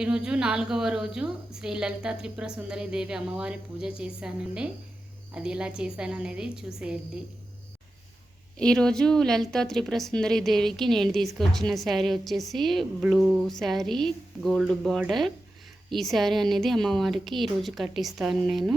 ఈరోజు నాలుగవ రోజు శ్రీ లలిత త్రిపుర సుందరి దేవి అమ్మవారి పూజ చేశానండి. అది ఎలా చేశాను అనేది చూసేయండి. ఈరోజు లలిత త్రిపుర సుందరి దేవికి నేను తీసుకొచ్చిన శారీ వచ్చేసి బ్లూ శారీ గోల్డ్ బార్డర్. ఈ శారీ అనేది అమ్మవారికి ఈరోజు కట్టిస్తాను నేను.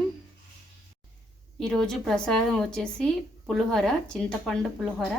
ఈరోజు ప్రసాదం వచ్చేసి పులిహోర చింతపండు పులిహోర.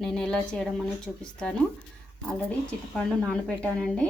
నేను ఎలా చేయడం అనేది చూపిస్తాను. ఆల్రెడీ చింతపండు నానబెట్టానండి.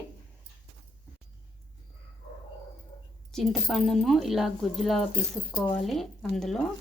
చింతపండును ఇలా గుజ్జులా పిసుక్కోవాలి. అందులో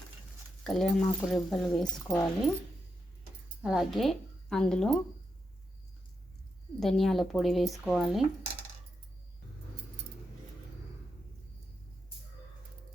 కళ్యామాకు రెబ్బలు వేసుకోవాలి. అలాగే అందులో ధనియాల పొడి వేసుకోవాలి.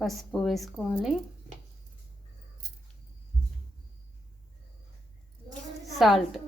పసుపు వేసుకోవాలి. సాల్ట్.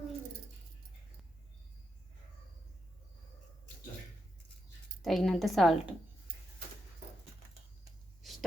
తగినంత సాల్ట్.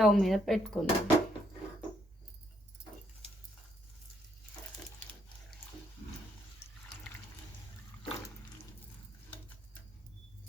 స్టవ్ మీద పెట్టుకుందాం.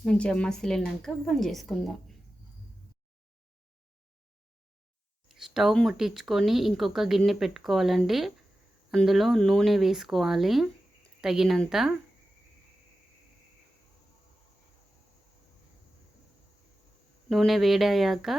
మంచిగా మసిలినాక బంద్ చేసుకుందాం. స్టవ్ ముట్టించుకొని ఇంకొక గిన్నె పెట్టుకోవాలండి. అందులో నూనె వేసుకోవాలి తగినంత. నూనె వేడయ్యాక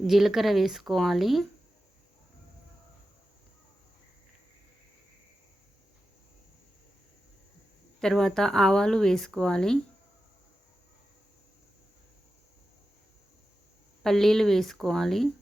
జీలకర్ర వేసుకోవాలి. తర్వాత ఆవాలు వేసుకోవాలి. పల్లీలు వేసుకోవాలి.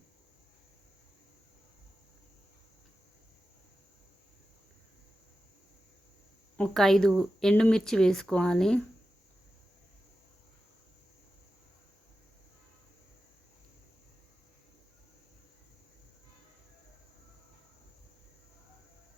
ఒక ఐదు ఎండుమిర్చి వేసుకోవాలి.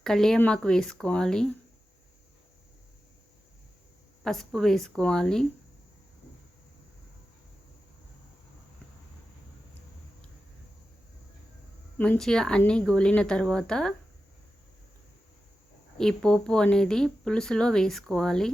కళ్యామాకు వేసుకోవాలి. పసుపు వేసుకోవాలి. మంచిగా అన్నీ గోలిన తర్వాత ఈ పోపు అనేది పులుసులో వేసుకోవాలి.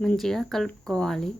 మంచిగా కలుపుకోవాలి.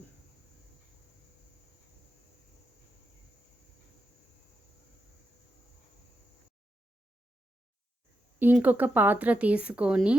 ఇంకొక పాత్ర తీసుకొని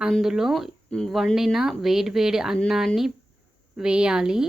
అందులో వండిన వేడివేడి అన్నాన్ని వేయాలి.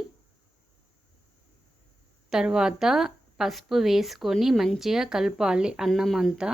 తర్వాత పసుపు వేసుకొని మంచిగా కలపాలి అన్నం అంతా.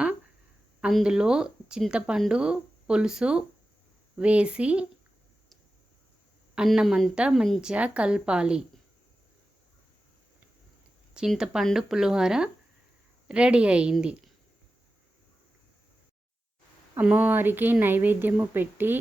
అందులో చింతపండు పులుసు వేసి అన్నం అంతా మంచిగా కలపాలి. చింతపండు పులిహోర రెడీ అయింది. అమ్మవారికి నైవేద్యము పెట్టి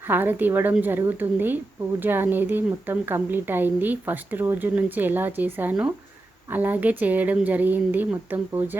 హారతి ఇవ్వడం జరుగుతుంది. పూజ అనేది మొత్తం కంప్లీట్ అయింది. ఫస్ట్ రోజు నుంచి ఎలా చేశానో అలాగే చేయడం జరిగింది మొత్తం పూజ.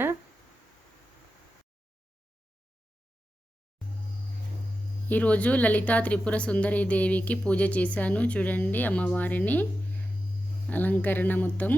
ఈరోజు లలితా త్రిపుర సుందరి దేవికి పూజ చేశాను. చూడండి అమ్మవారిని. అలంకరణ మొత్తం.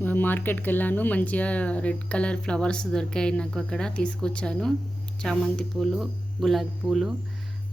మార్కెట్కి వెళ్ళాను మంచిగా రెడ్ కలర్ ఫ్లవర్స్ దొరికాయి నాకు అక్కడ. తీసుకొచ్చాను. చామంతి పూలు గులాబీ పూలు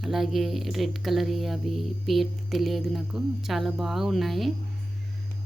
అలాగే రెడ్ కలర్ అవి పేరు తెలియదు నాకు. చాలా బాగున్నాయి.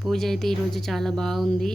పూజ అయితే ఈరోజు చాలా బాగుంది.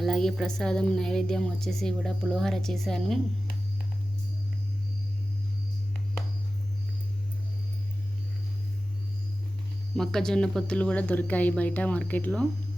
అలాగే ప్రసాదం నైవేద్యం వచ్చేసి కూడా పులిహోర చేశాను. మొక్కజొన్న పొత్తులు కూడా దొరికాయి బయట మార్కెట్లో.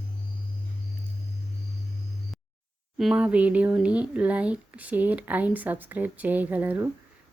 మా వీడియోని లైక్ షేర్ అండ్ సబ్స్క్రైబ్ చేయగలరు.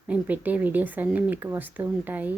మేము పెట్టే వీడియోస్ అన్నీ మీకు వస్తూ ఉంటాయి.